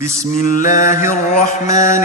بسم الله الرحمن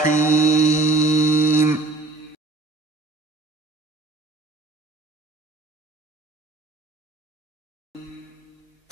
الرحيم.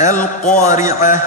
القارعة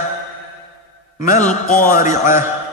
ما القارعة؟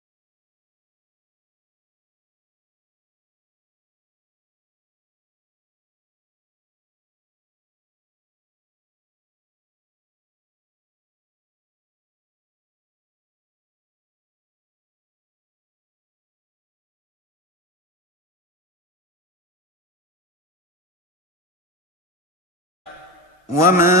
وما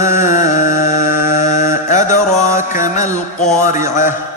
أدراك ما القارعة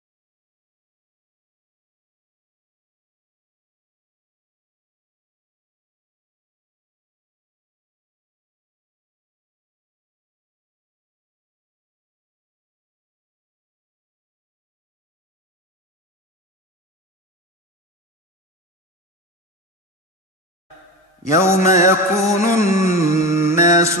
يوم يكون الناس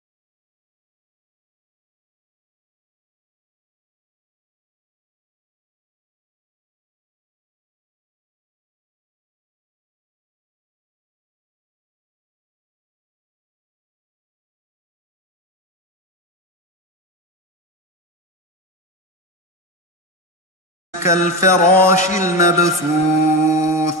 كالفراش المبثوث.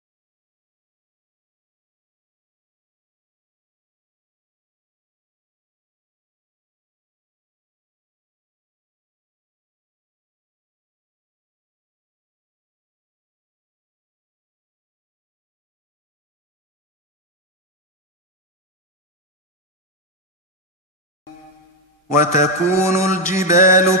وتكون الجبال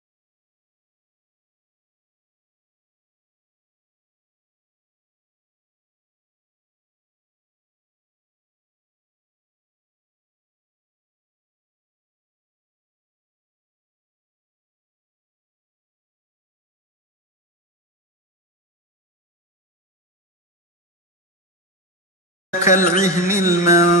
كالعهن المنفوش.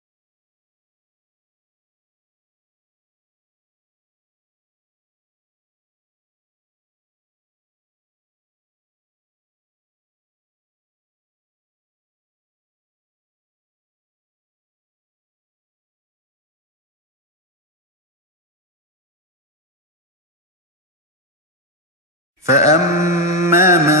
فأما من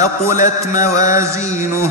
ثقلت موازينه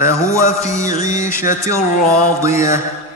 فهو في عيشة راضية.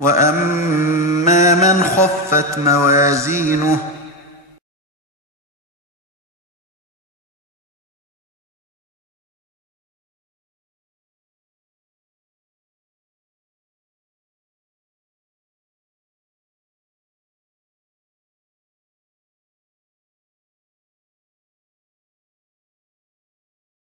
وأما خفت موازينه.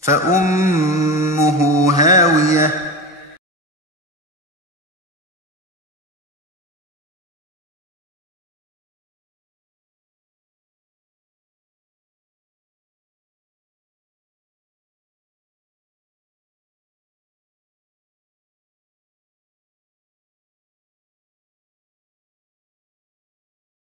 فأمه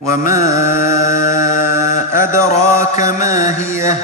وما أدراك ما هي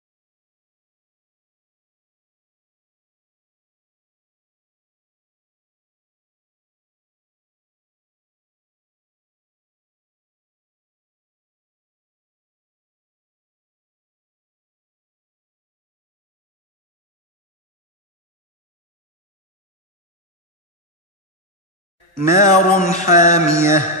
نار حامية.